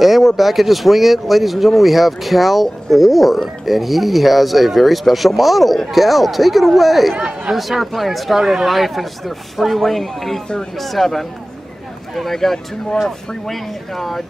And we're back at Just Wing It. Ladies and gentlemen, we have Cal Orr, and he has a very special model. Cal, take it away. This airplane started life as the Freewing A37, and I got two more Freewing uh,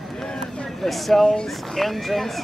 nacelles engines.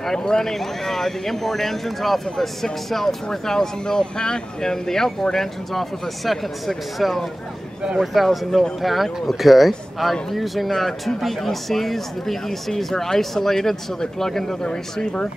I'm running uh, the inboard engines off of a six cell 4,000 mil pack, and the outboard engines off of a second six cell 4,000 mil pack. Okay. I'm using uh, two BECs. The BECs are isolated, so they plug into the receiver.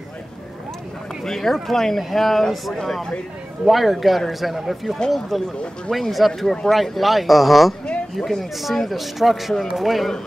The airplane has um, wire gutters in them. If you hold the wings up to a bright light, Uh huh. you can see the structure in the wing.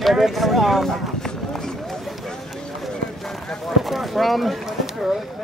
But it's um, from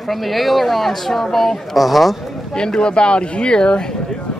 from the aileron servo Uh huh. into about here.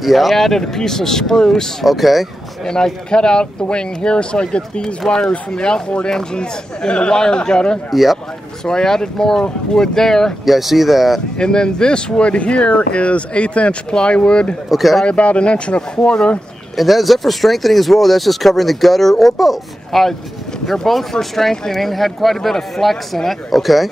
Yeah. I added a piece of spruce Okay. and I cut out the wing here so I get these wires from the outboard engines in the wire gutter. Yep. So I added more wood there. Yeah, I see that. And then this wood here is eighth inch plywood Okay. by about an inch and a quarter. And that is that for strengthening as well? That's just covering the gutter or both? Uh, they're both for strengthening, had quite a bit of flex in it. Okay.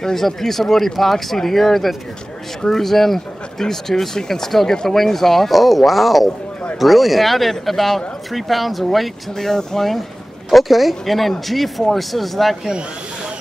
There's a piece of wood epoxy here that screws in these two so you can still get the wings off. Oh wow. Brilliant. Added about three pounds of weight to the airplane. Okay. And in G forces, that can,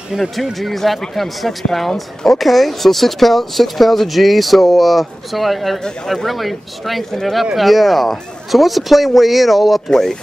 you know, two G's, that becomes six pounds. Okay. So six pounds, six pounds of G. So uh, So I, I, I really strengthened it up that yeah. So what's the plane weigh in all up weight?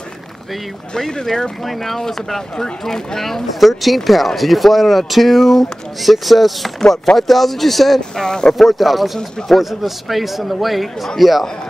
The weight of the airplane now is about 13 pounds. 13 pounds. And you're flying on a two, 6S, what, 5,000 you said? Uh, or 4,000 4,000? because of the space and the weight. yeah.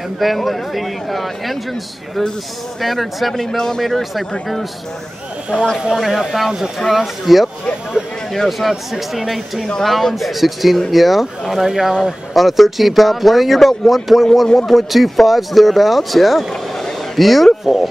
And then the, the uh, engines, they're the standard 70 millimeters. They produce four, four and a half pounds of thrust. Yep. You know, so that's 16, 18 pounds 16, yeah. on a uh, On a 13 pound plane, you're about 1.1, 1.25 thereabouts, yeah. Beautiful.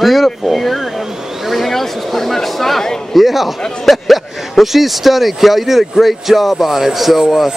Beautiful. everything else is pretty much stock. Yeah. well, she's stunning, Cal. You did a great job on it. So, uh,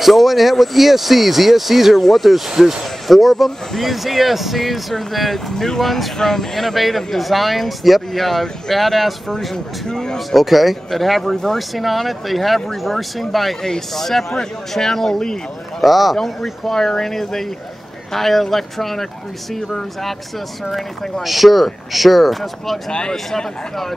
so ahead with ESCs. ESCs are what? There's there's four of them. These ESCs are the new ones from Innovative Designs. Yep. The uh, Badass version 2s Okay. that have reversing on it. They have reversing by a separate channel lead. Ah. Don't require any of the high electronic receivers, access, or anything like that. Sure. Sure. Just plugs into a seventh uh,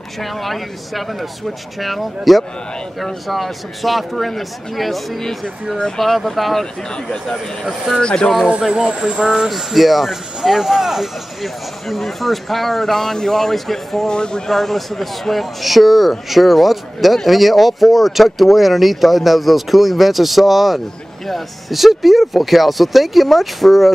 channel. I use seven to switch channel. Yep. There's uh, some software in this ESCs. If you're above about a third throttle, they won't reverse. Yeah. If, if when you first power it on, you always get forward regardless of the switch. Sure. Sure. Well, that. I mean, yeah, all four are tucked away underneath those, those cooling vents I saw, and Yes. it's just beautiful, Cal. So thank you much for uh,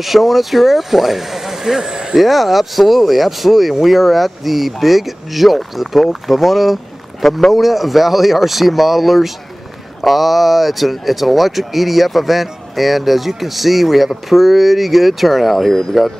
showing us your airplane. Thank you. Yeah, absolutely, absolutely. And we are at the Big Jolt, the Pomona, Pomona Valley RC Modelers. Uh, it's an it's an electric EDF event, and as you can see, we have a pretty good turnout here. We got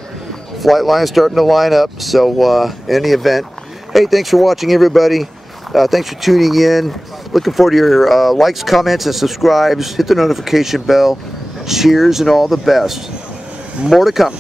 flight lines starting to line up. So uh, in the event, hey, thanks for watching, everybody. Uh, thanks for tuning in. Looking forward to your uh, likes, comments, and subscribes. Hit the notification bell. Cheers and all the best. More to come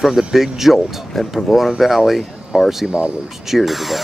from the Big Jolt and Pomona Valley RC Modelers. Cheers, everybody.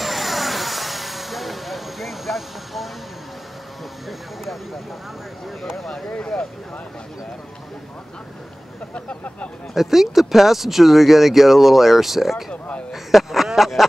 I think the passengers are going to get a little airsick.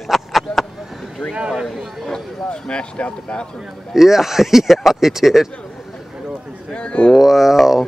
smashed out the bathroom. Yeah, yeah, they did. Wow.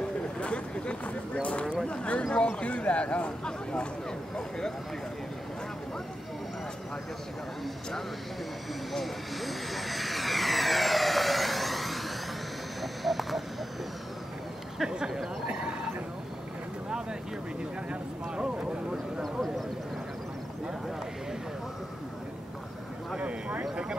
Taking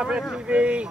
Off, SUV.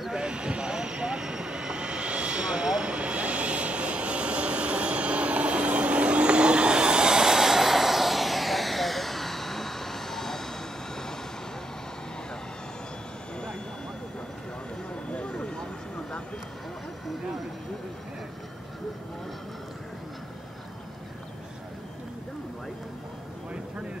Turning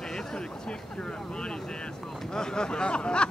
Hey, it's gonna kick your uh, Monty's ass off.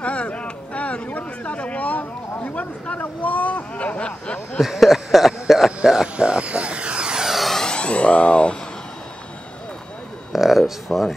Uh, you want to start a war? You want to start a war? Wow. That is funny.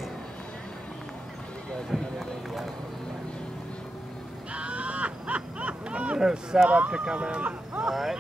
I'm gonna set up to come in. All right.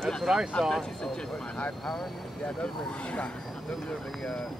That's what I saw. High power? Yeah, those are stock. Those are the uh,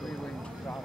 Freewing stock.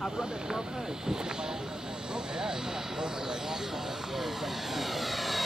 I've got a 12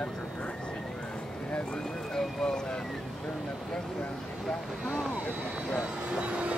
has a, uh, well, uh, you can turn that and stop it. Oh.